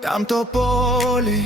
там то полі,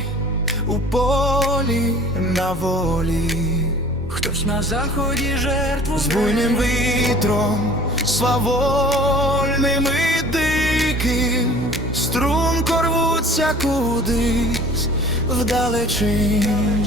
у полі на волі. Хтось на заході жертву З буйним вітром, свавольним і диким, струнко рвуться кудись вдалечінь.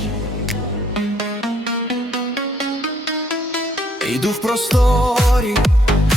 Йду в просторі,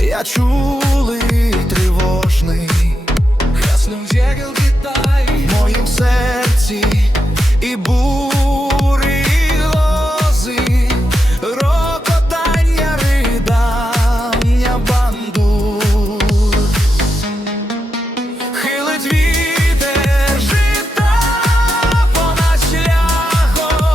я чулий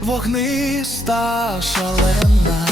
вогниста шалена,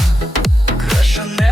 Краще небо